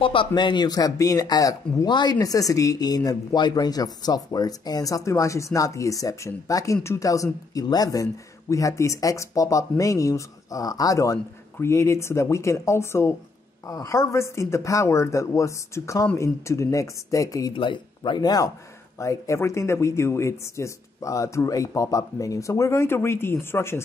Pop-up menus have been a wide necessity in a wide range of softwares, and Softimage is not the exception. Back in 2011, we had this X pop-up menus uh, add-on created so that we can also uh, harvest in the power that was to come into the next decade, like right now. Like everything that we do, it's just uh, through a pop-up menu. So we're going to read the instructions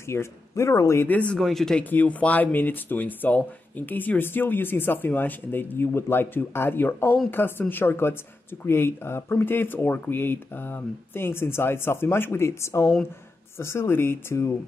here. Literally, this is going to take you 5 minutes to install in case you're still using Softimage and that you would like to add your own custom shortcuts to create uh, primitives or create um, things inside Softimage with its own facility to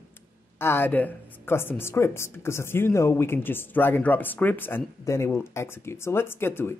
add custom scripts because as you know we can just drag and drop scripts and then it will execute. So let's get to it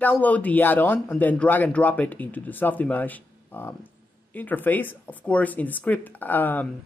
download the add-on and then drag and drop it into the Softimage um, interface. Of course, in the script um,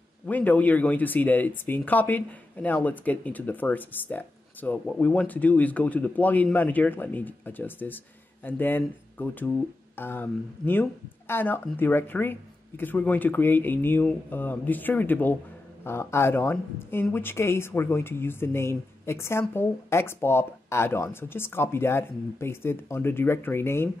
window, you're going to see that it's being copied. And now let's get into the first step. So what we want to do is go to the plugin manager. Let me adjust this. And then go to um, new add-on directory because we're going to create a new um, distributable uh, add-on, in which case we're going to use the name example xpop add-on. So just copy that and paste it on the directory name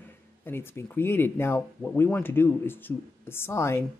and it's been created. Now what we want to do is to assign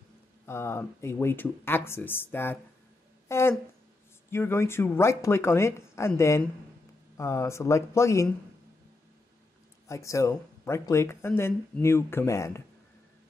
um, a way to access that. And you're going to right click on it and then uh, select plugin. Like so right click and then new command.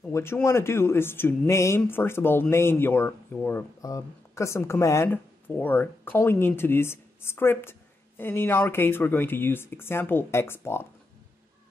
What you want to do is to name first of all name your your uh, custom command for calling into this script. And in our case we're going to use example xpop.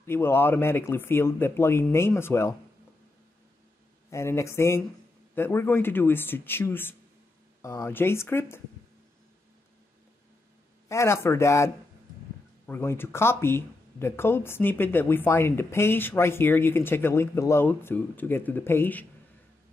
It will automatically fill the plugin name as well. And the next thing that we're going to do is to choose uh, JScript. And after that we're going to copy the code snippet that we find in the page right here. You can check the link below to, to get to the page.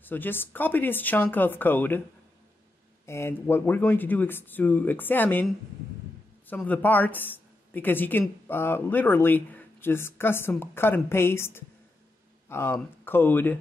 So just copy this chunk of code. And what we're going to do is to examine some of the parts because you can uh, literally just custom cut and paste um, code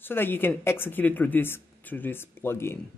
so that you can execute it through this through this plugin.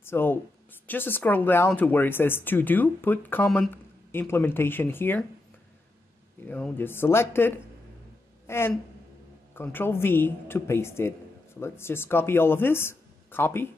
So just scroll down to where it says to do, put common implementation here. You know, just select it and control V to paste it. So let's just copy all of this copy,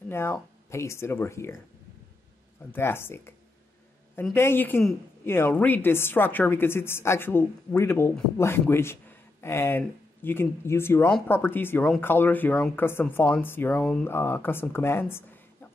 and now paste it over here. Fantastic. And then you can, you know, read this structure because it's actual readable language and you can use your own properties, your own colors, your own custom fonts, your own uh, custom commands,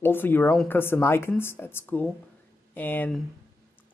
also your own custom icons. That's cool. And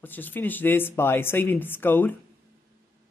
let's just finish this by saving this code.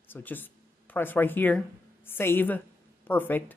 So just press right here, save, perfect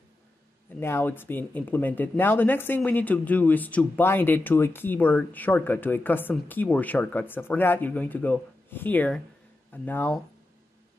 and now it's been implemented. Now the next thing we need to do is to bind it to a keyboard shortcut, to a custom keyboard shortcut. So for that, you're going to go here, and now,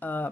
uh,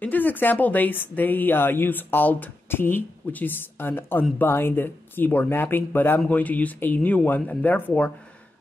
in this example, they, they uh, use Alt-T, which is an unbind keyboard mapping, but I'm going to use a new one, and therefore,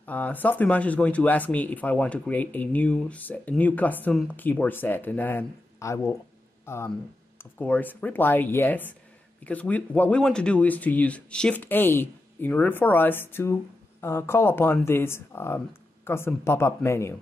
uh, Softimage is going to ask me if I want to create a new, set, a new custom keyboard set, and then I will, um, of course, reply yes, because we what we want to do is to use Shift A in order for us to uh, call upon this um, custom pop-up menu.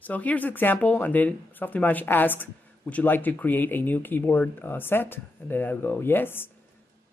So here's an example, and then Softimage asks, would you like to create a new keyboard uh, set? And then I'll go yes.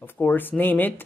Of course, name it.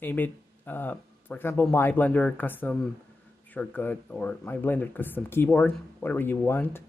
Name it, uh, for example, my Blender custom shortcut or my Blender custom keyboard, whatever you want.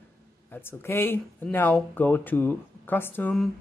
That's okay. And now go to custom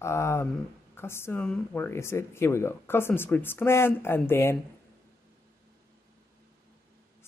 um, custom, where is it? Here we go. Custom scripts command and then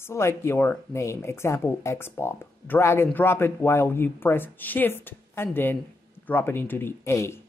select your name, example xpop. Drag and drop it while you press shift and then drop it into the A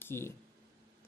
key.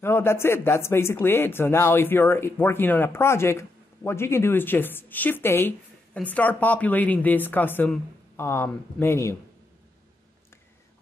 So that's it. That's basically it. So now if you're working on a project, what you can do is just shift A and start populating this custom um, menu.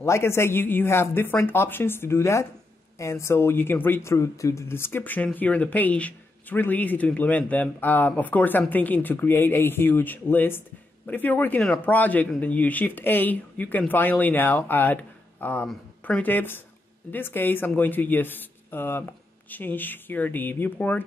Like I said, you, you have different options to do that and so you can read through to the description here in the page. It's really easy to implement them. Um, of course, I'm thinking to create a huge list, but if you're working on a project and then you shift A, you can finally now add um, primitives. In this case, I'm going to just uh, change here the viewport,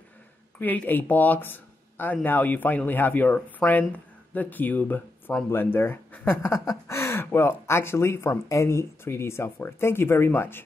create a box, and now you finally have your friend, the cube from Blender. well, actually from any 3D software. Thank you very much.